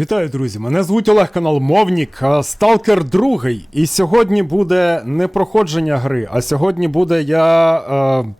Вітаю, друзі! Мене звуть Олег канал Мовнік, Сталкер 2. І сьогодні буде не проходження гри, а сьогодні буде я е,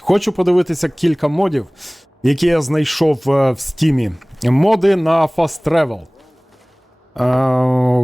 хочу подивитися кілька модів, які я знайшов е, в стімі. Моди на Fast Travel. Е,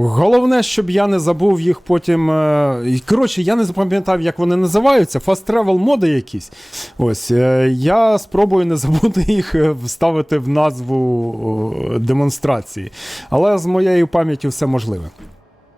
головне, щоб я не забув їх потім. Е, коротше, я не запам'ятав, як вони називаються. Fast Travel моди якісь. Ось, е, я спробую не забути їх вставити в назву демонстрації. Але з моєю пам'яттю все можливе.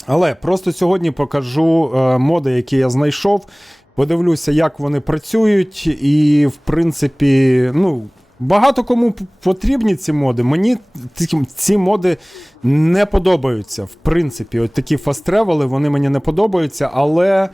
Але просто сьогодні покажу моди, які я знайшов. Подивлюся, як вони працюють, і, в принципі, ну. Багато кому потрібні ці моди. Мені ці, моди не подобаються. В принципі, от такі фаст-тревели, вони мені не подобаються, але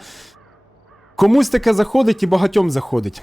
комусь таке заходить і багатьом заходить.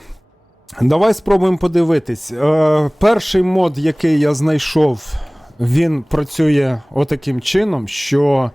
Давай спробуємо подивитись. Е, перший мод, який я знайшов, він працює отаким чином, що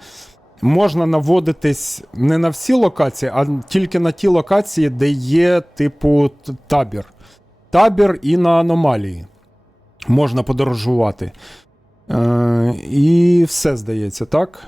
можна наводитись не на всі локації, а тільки на ті локації, де є, типу, табір. Табір і на аномалії. Можна подорожувати. Е, і все здається, так?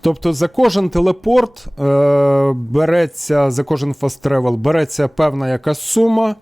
Тобто за кожен телепорт е, береться, за кожен фаст-тревел береться певна якась сума,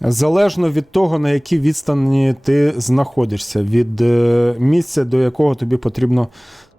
залежно від того, на якій відстані ти знаходишся, від е, місця, до якого тобі потрібно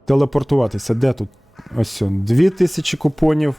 телепортуватися. Де тут? Ось 2000 купонів.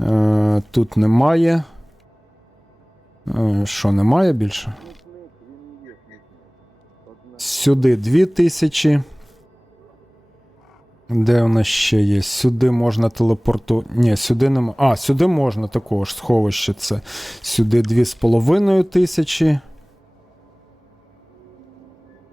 Е, тут немає. Е, що, немає більше? Сюди 2000. Де у нас ще є? Сюди можна телепорту. Ні, сюди нема. А, сюди можна також сховище це. Сюди 2,5 тисячі.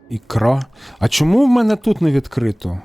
Ікра. А чому в мене тут не відкрито?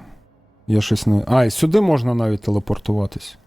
Я щось не. А, і сюди можна навіть телепортуватись.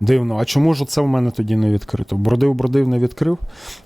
Дивно, а чому ж це в мене тоді не відкрито? Бродив, бродив, не відкрив.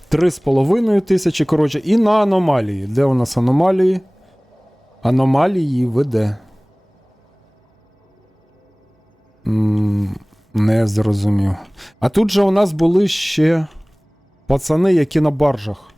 Три з половиною тисячі, коротше, і на аномалії. Де у нас аномалії? Аномалії веде. Не зрозумів. А тут же у нас були ще пацани, які на баржах.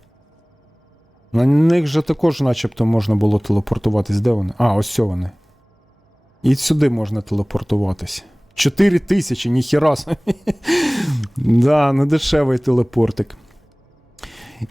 На них же також, начебто, можна було телепортуватись. Де вони? А, ось вони. І сюди можна телепортуватись. 4 тисячі, ніхіра. Да, не дешевий телепортик.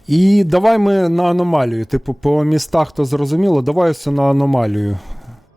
І давай ми на аномалію. Типу, по містах то зрозуміло, давай ось на аномалію.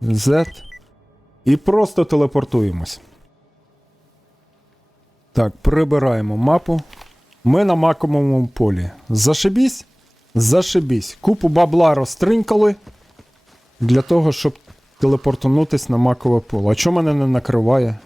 Z. І просто телепортуємось. Так, прибираємо мапу. Ми на маковому полі. Зашибісь? Зашибісь. Купу бабла розтринькали для того, щоб телепортунутись на макове поле. А чому мене не накриває? Е...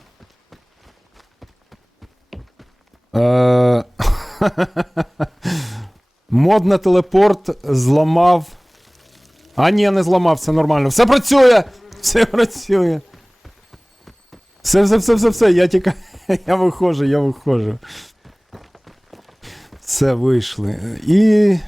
Мод на телепорт зламав. А ні, не зламав, все нормально. Все працює! Все працює. Все, все, все, все, все, я тільки. Я виходжу, я виходжу. Все, вийшли. І.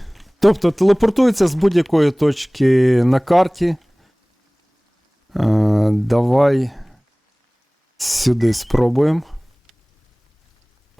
Тобто телепортується з будь-якої точки на карті. Е, давай сюди спробуємо.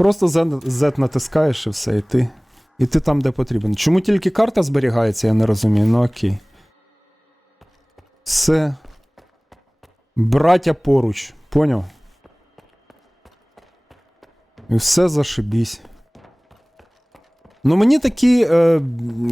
Просто Z, натискаєш і все, і ти. І ти там, де потрібен. Чому тільки карта зберігається, я не розумію. Ну окей. Все. Браття поруч. Поняв? І все зашибісь. Ну, мені такі е,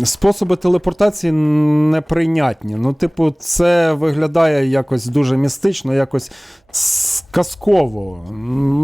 способи телепортації неприйнятні. Ну, типу, це виглядає якось дуже містично, якось сказково.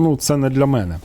Ну, це не для мене.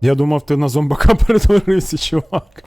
Я думав, ти на зомбака перетворився, чувак.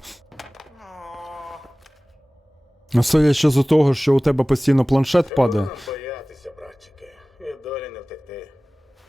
Ну, судячи з того, що у тебе постійно планшет падає. Боятися, братчики, від долі не втекти.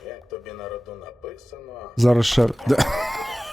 Як тобі на роду написано, Зараз ще.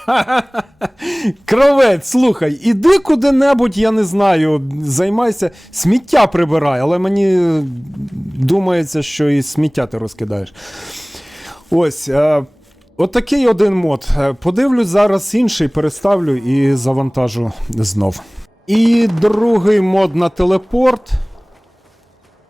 Да. Кровець, слухай, іди куди-небудь, я не знаю, займайся, сміття прибирай, але мені думається, що і сміття ти розкидаєш. Ось. Е, отакий один мод. Е, Подивлюсь зараз інший, переставлю і завантажу знов. І другий мод на телепорт.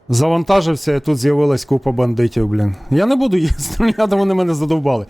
Завантажився, і тут з'явилась купа бандитів, блін. Я не буду їх стріляти, вони мене задовбали.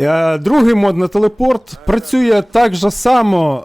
Е, Другий мод на телепорт працює так же само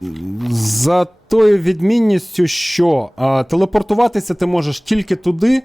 е, за тою відмінністю, що е, телепортуватися ти можеш тільки туди,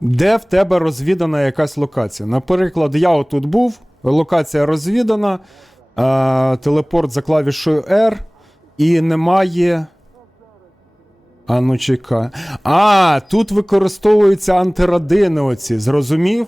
де в тебе розвідана якась локація. Наприклад, я отут був, локація розвідана, телепорт за клавішою R, і немає. А ну чекай. А, тут використовуються антирадини оці, зрозумів?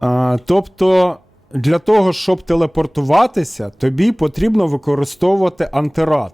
А, тобто, для того, щоб телепортуватися, тобі потрібно використовувати антирад.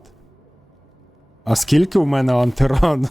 А скільки в мене антирад?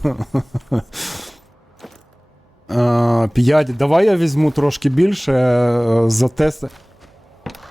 А, П'ять. Давай я візьму трошки більше е, за тест.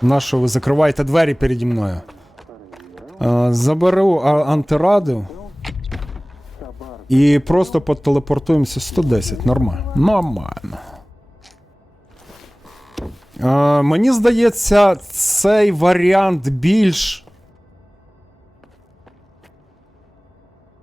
На що ви закриваєте двері переді мною? Заберу антираду. І просто потелепортуємося 110. Нормально. Нормально. Е, мені здається, цей варіант більш.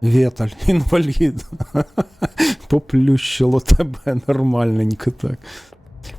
Вєталь, інвалід. Поплющило тебе нормальненько так.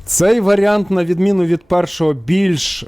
Цей варіант, на відміну від першого, більш.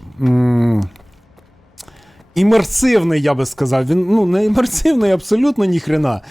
Імерсивний, я би сказав. Він ну, не імерсивний абсолютно ніхрена.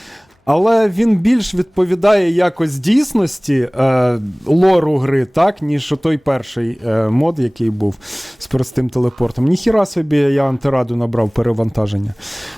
Але він більш відповідає якось дійсності е, лору гри, так, ніж той перший е, мод, який був з простим телепортом. Ніхіра собі я антираду набрав перевантаження.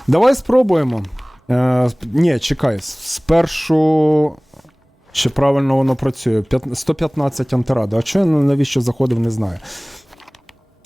Давай спробуємо. Е, ні, чекай, спершу. Чи правильно воно працює? 115 антираду. А чого я навіщо заходив, не знаю.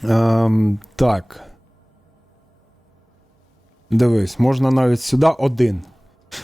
Ем, так. Дивись, можна навіть сюди один.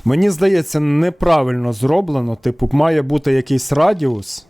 Мені здається, неправильно зроблено. Типу, має бути якийсь радіус.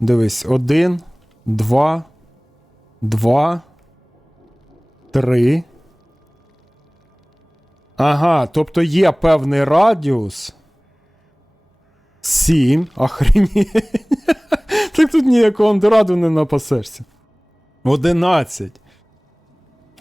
Дивись, один, два, два, три. Ага, тобто є певний радіус. Сім. Охренеть. Так тут ніякого андераду не напасешся. Одинадцять.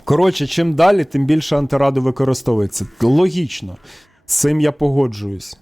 Коротше, чим далі, тим більше антираду використовується. Логічно. З цим я погоджуюсь.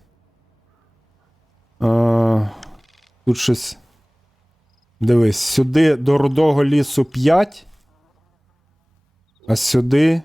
Е, тут щось. Дивись, сюди до рудого лісу 5. А сюди.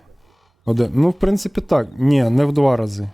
Один. Ну, в принципі, так. Ні, не в два рази.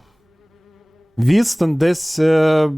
Відстань десь. Е,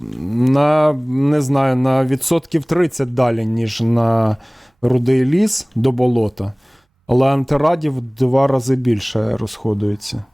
на, не знаю, на відсотків 30 далі, ніж на рудий ліс до болота. Але антирадів два рази більше розходується.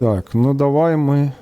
Так, ну давай ми.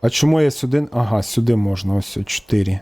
А чому я сюди. Ага, сюди можна, ось 4.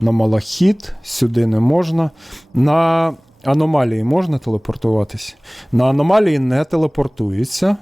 На малахіт, сюди не можна. На аномалії можна телепортуватись? На аномалії не телепортується.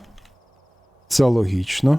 Це логічно.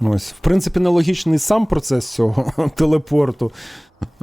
Ось. В принципі, нелогічний сам процес цього телепорту.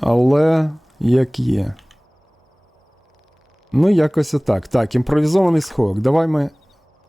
Але як є. Ну, якось отак. Так, імпровізований сховок. Давай ми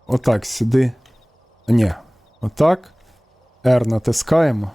отак сюди. Ні, отак. R натискаємо.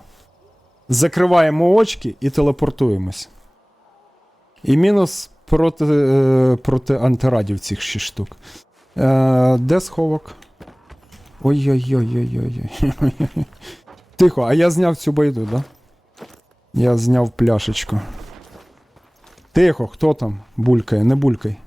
Закриваємо очки і телепортуємось. І мінус проти, е, проти антирадів цих 6 штук. Е, де сховок? Ой-ой-ой-ой-ой. Тихо, а я зняв цю байду, да? Я зняв пляшечку. Тихо, хто там? Булькає, не булькай.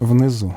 Внизу.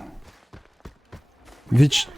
Віч...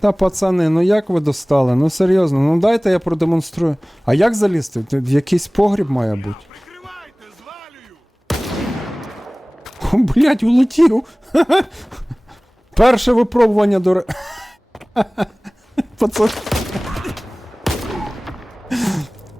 Та пацани, ну як ви достали? Ну серйозно, ну дайте я продемонструю. А як залізти? Якийсь погріб має бути. О, Блять, улетів. Перше випробування до. Пацан.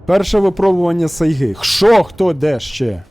Перше випробування сайги. Що, хто, де ще?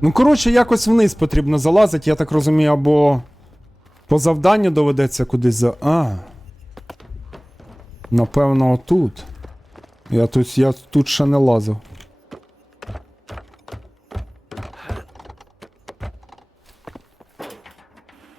Ну, коротше, якось вниз потрібно залазити, я так розумію, або по завданню доведеться кудись за. А. Напевно, отут. Я тут, я тут ще не лазив.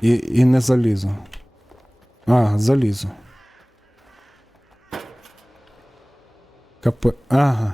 І, і не залізу. А, залізу. КП. Ага.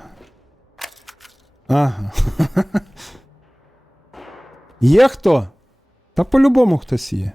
Ага. Є хто? Та по-любому хтось є.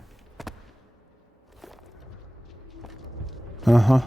Ага.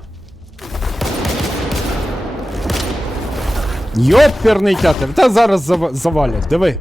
Йоперний тятер! Та зараз зав... завалять, диви.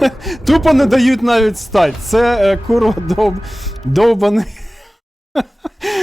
Тупо не дають навіть стать. Це е, курва довбаний.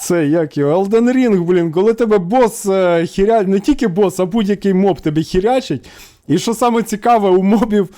Це як його? Elden Ring, блін, коли тебе бос е, хіря... не тільки бос, а будь-який моб тебе хірячить. І що саме цікаве, у мобів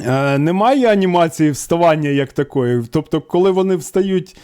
е, немає анімації вставання як такої. Тобто, коли вони встають,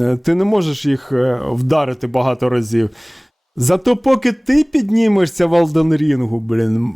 е, ти не можеш їх е, вдарити багато разів. Зато поки ти піднімешся в Ring, блін,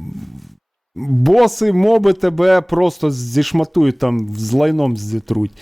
боси, моби тебе просто зішматують там, з лайном зітруть.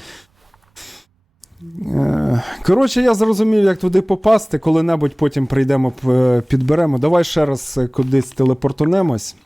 Е, Коротше, я зрозумів, як туди попасти. Коли-небудь потім прийдемо, підберемо. Давай ще раз е, кудись телепортунемось.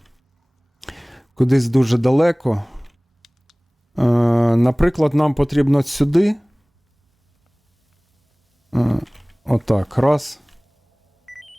Кудись дуже далеко. Е, Наприклад, нам потрібно сюди. Е, Отак, раз.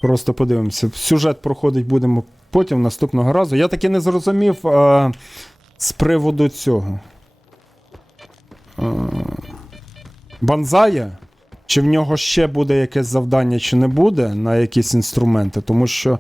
Просто подивимося. Сюжет проходить будемо потім наступного разу. Я таки не зрозумів е, з приводу цього. Банзая? Чи в нього ще буде якесь завдання, чи не буде на якісь інструменти, тому що,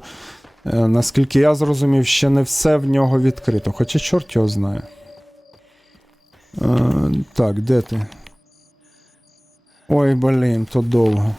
е, наскільки я зрозумів, ще не все в нього відкрито. Хоча чорт його знає. Е, так, де ти? Ой, блін, то довго.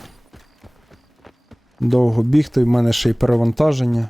Довго бігти, в мене ще й перевантаження.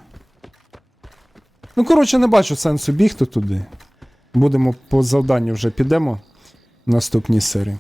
Ну, коротше, не бачу сенсу бігти туди. Будемо по завданню вже підемо в наступній серії.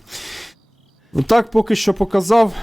Так, поки що показав.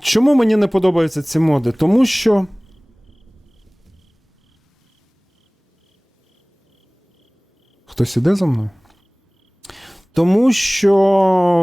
Чому мені не подобаються ці моди? Тому що. Хтось іде за мною? Тому що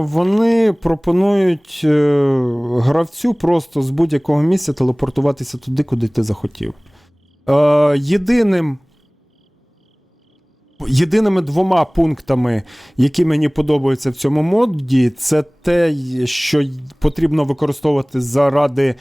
вони пропонують е, гравцю просто з будь-якого місця телепортуватися туди, куди ти захотів. Е, єдиним. Єдиними двома пунктами, які мені подобаються в цьому моді, це те, що потрібно використовувати заради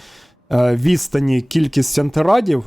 е, відстані кількість антирадів.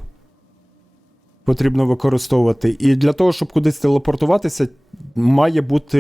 Потрібно використовувати. І для того, щоб кудись телепортуватися, має бути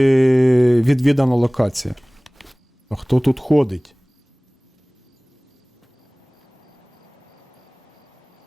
відвідана локація. А хто тут ходить?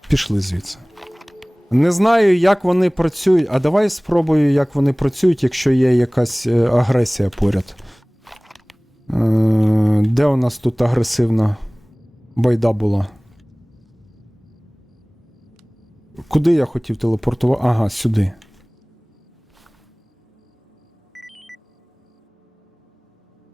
Пішли звідси. Не знаю, як вони працюють. А давай спробую, як вони працюють, якщо є якась е, агресія поряд. Е, де у нас тут агресивна байда була? Куди я хотів телепортувати? Ага, сюди.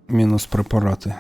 Мінус препарати.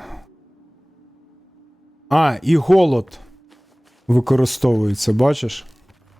А, і голод використовується, бачиш?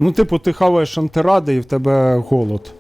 Ну, типу, ти хаваєш антиради і в тебе голод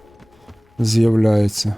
з'являється.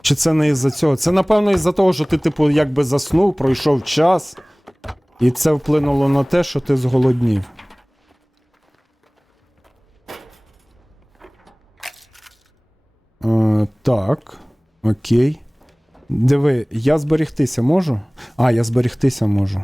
Чи це не із-за цього? Це, напевно, із-за того, що ти, типу, якби заснув, пройшов час, і це вплинуло на те, що ти зголоднів. Е, так. Окей. Диви, я зберігтися можу? А, я зберігтися можу.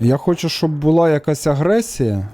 Я хочу, щоб була якась агресія.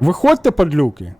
Виходьте, падлюки.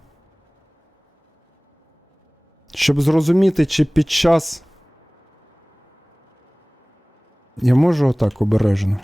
Щоб зрозуміти, чи під час. Я можу отак обережно.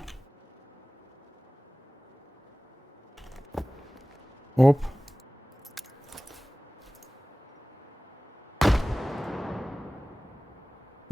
Оп.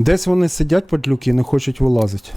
Десь вони сидять падлюки і не хочуть вилазити.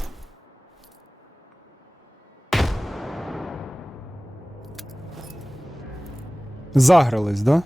Загрались, да?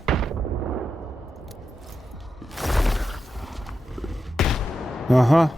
Ага.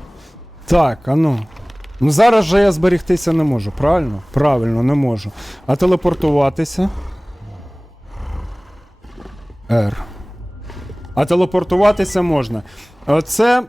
Так, а ну. Ну зараз же я зберігтися не можу, правильно? Правильно, не можу. А телепортуватися. R. А телепортуватися можна. Оце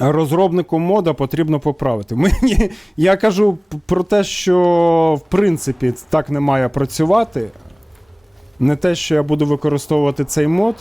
розробнику мода потрібно поправити. Мені, я кажу про те, що в принципі так не має працювати. Не те, що я буду використовувати цей мод.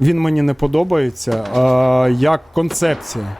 Він мені не подобається, а як концепція.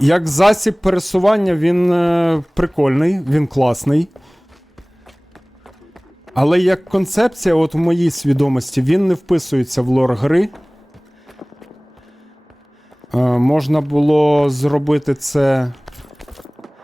Як засіб пересування він е, прикольний, він класний. Але як концепція, от в моїй свідомості, він не вписується в лор гри. Можна було зробити це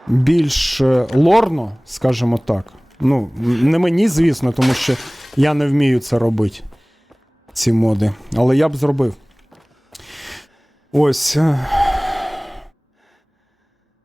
більш е, лорно, скажімо так. Ну, не мені, звісно, тому що я не вмію це робити. Ці моди. Але я б зробив. Ось. е,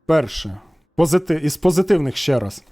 Перше. Позити... Із позитивних ще раз.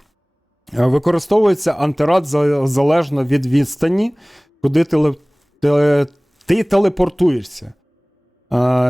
Е, Використовується антирад залежно від відстані, куди те- ти телепортуєшся.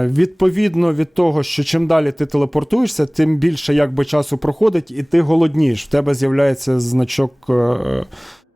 Відповідно від того, що чим далі ти телепортуєшся, тим більше якби часу проходить, і ти голоднієш. В тебе з'являється значок е, е,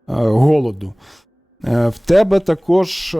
голоду. Е, В тебе також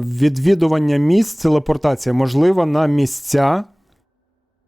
відвідування місць, телепортація можлива на місця,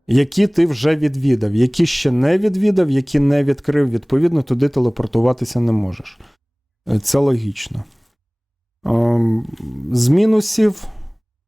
які ти вже відвідав, які ще не відвідав, які не відкрив, відповідно, туди телепортуватися не можеш. Це логічно. Ем, З мінусів.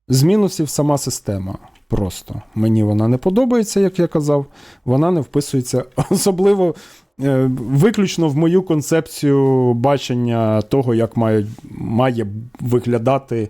З мінусів сама система. Просто мені вона не подобається, як я казав. Вона не вписується особливо е, виключно в мою концепцію бачення того, як має, має виглядати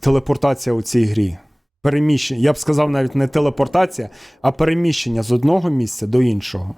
телепортація у цій грі. Переміщення. Я б сказав навіть не телепортація, а переміщення з одного місця до іншого.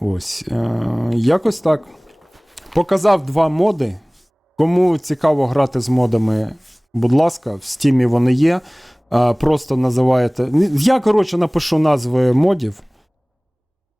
Ось. Е, якось так. Показав два моди. Кому цікаво грати з модами, будь ласка, в стімі вони є. Е, просто називаєте. Я, коротше, напишу назви модів.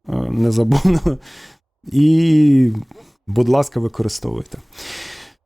Е, не забуду. І, будь ласка, використовуйте.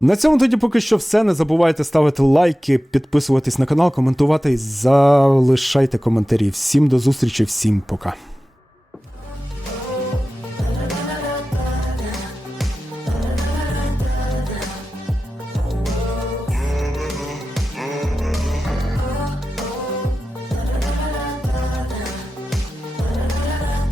На цьому тоді поки що все. Не забувайте ставити лайки, підписуватись на канал, коментувати і залишайте коментарі. Всім до зустрічі, всім пока.